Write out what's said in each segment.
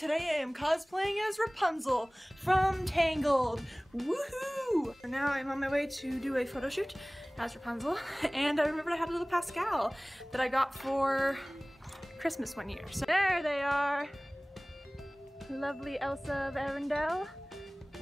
Today I am cosplaying as Rapunzel from Tangled. Woohoo! Now I'm on my way to do a photo shoot as Rapunzel, and I remembered I had a little Pascal that I got for Christmas one year. So there they are. Lovely Elsa of Arendelle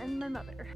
and my mother.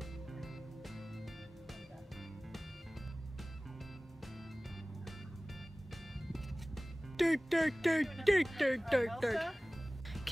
Dirt, dirt, dirt, dirt, dirt, dirt, dirt.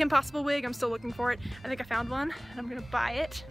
Kim Possible wig, I'm still looking for it. I think I found one and I'm gonna buy it.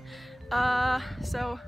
Uh, so,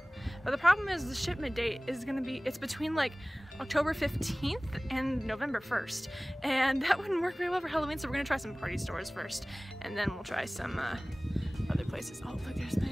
but the problem is the shipment date is gonna be, it's between like October 15th and November 1st. And that wouldn't work very well for Halloween, so we're gonna try some party stores first. And then we'll try some uh, other places. Oh, look, there's my,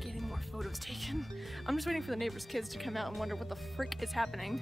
getting more photos taken. I'm just waiting for the neighbors' kids to come out and wonder what the frick is happening.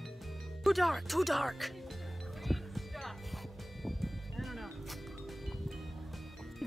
Too dark, too dark.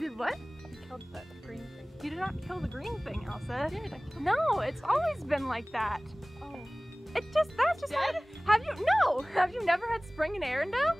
Did what? You killed that green thing. You did not kill the green thing, Elsa. did. I No, it's always been like that. Oh. It just, that's just how, Dead? have you, no, have you never had spring in Arendelle?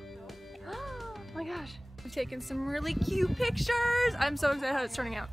Oh my gosh. We've taken some really cute pictures. I'm so excited how it's turning out.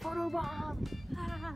Photo bomb. Ah.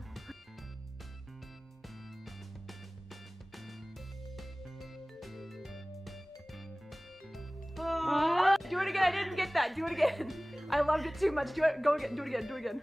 Again. I didn't get that. Do it again. I loved it too much. Do it. Go again. Do it again. Do it again.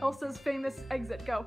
Elsa's famous exit. Go.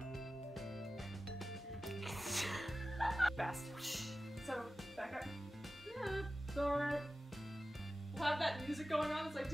Fast. So back up. Yeah. Sorry. We'll have that music going on. It's like.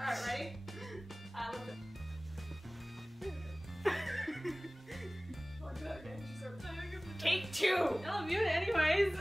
All right. Ready? Uh, lift it. Take two. I love you anyways.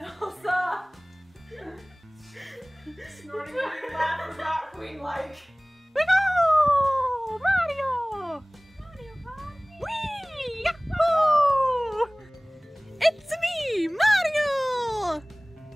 Elsa! Snorting you laugh is not queen-like. We go! Mario! Mario! Yahoo! It's me, Mario!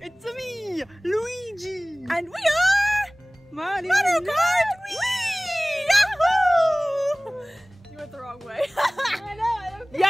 It's me, Luigi. And we are Mario. Mario Kart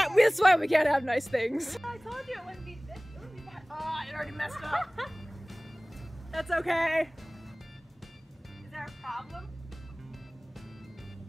I don't get yeah, that's why we can't have nice things. I told you it wouldn't be this. It wouldn't be that. Oh, it already messed up. That's okay. Is there a problem?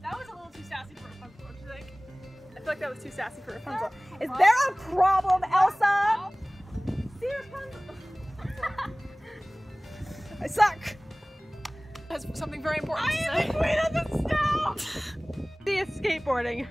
That was a little too sassy for a Rapunzel, don't you think? I feel like that was too sassy for Rapunzel. there Is there a problem, Elsa? See Rapunzel. I suck. Has something very important I to say. queen of the snow. See us skateboarding.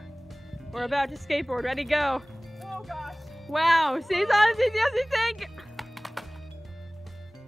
We're about to skateboard. Ready, go. Oh gosh. Wow. See, it's not as easy as you think.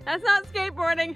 That's not skateboarding.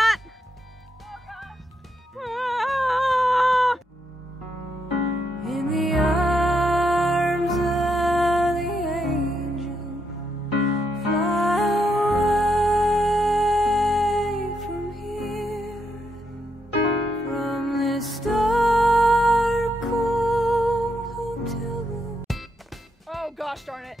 It.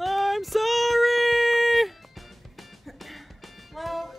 I'm sorry. well,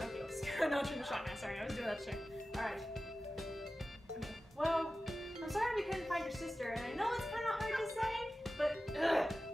okay, let's no turn the shot now. Sorry, I was doing that shit. All right. Okay. Well, I'm sorry we couldn't find your sister, and I know it's kind of hard to say, but. Ugh.